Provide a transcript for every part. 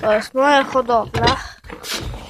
To jest moja hodowla.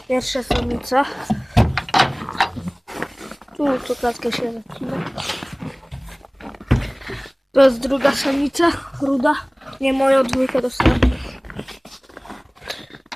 Pierwsza samica. Tu, tu klatkę się zacina. To jest druga samica, ruda. Nie moją dwójkę dostałem.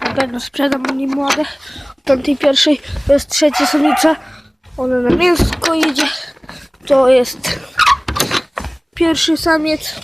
Na pewno sprzedam nie młode. Od tamtej pierwszej to jest trzecia samica. Ona na mięsko idzie. To jest pierwszy samiec.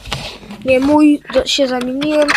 Nie mój, się zamieniłem.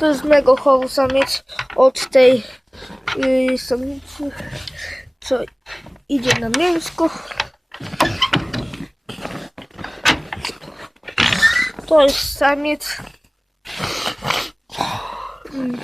To jest mego chowu samiec od tej yy, samicy, co idzie na mięsko. To jest samiec. Mm,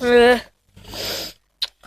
yy,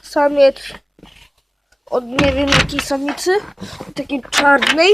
Samiec od nie wiem jakiej samicy, takiej czarnej.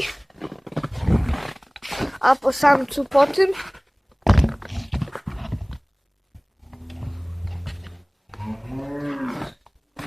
A po samcu po tym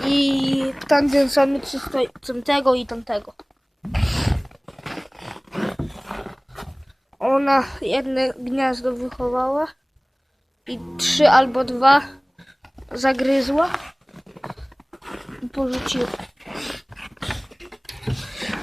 i tamten samiec tamtego i tamtego. Ona jedno gniazdo wychowała i trzy albo dwa zagryzła i porzuciła.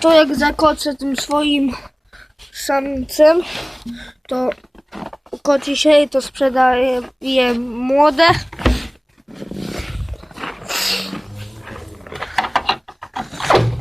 To jak zakoczę tym swoim samcem, to koci się i to sprzedaje je młode.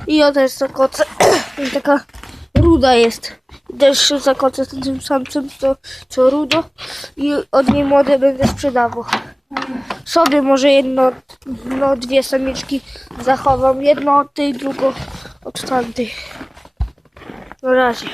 I oto jest zakoce. I taka ruda jest. Też zakoce z tym samcem, co, co rudo. I od niej młode będę sprzedawał. Sobie może jedno, no dwie samiczki zachowam. Jedno od tej, drugą od tamtej. Na razie.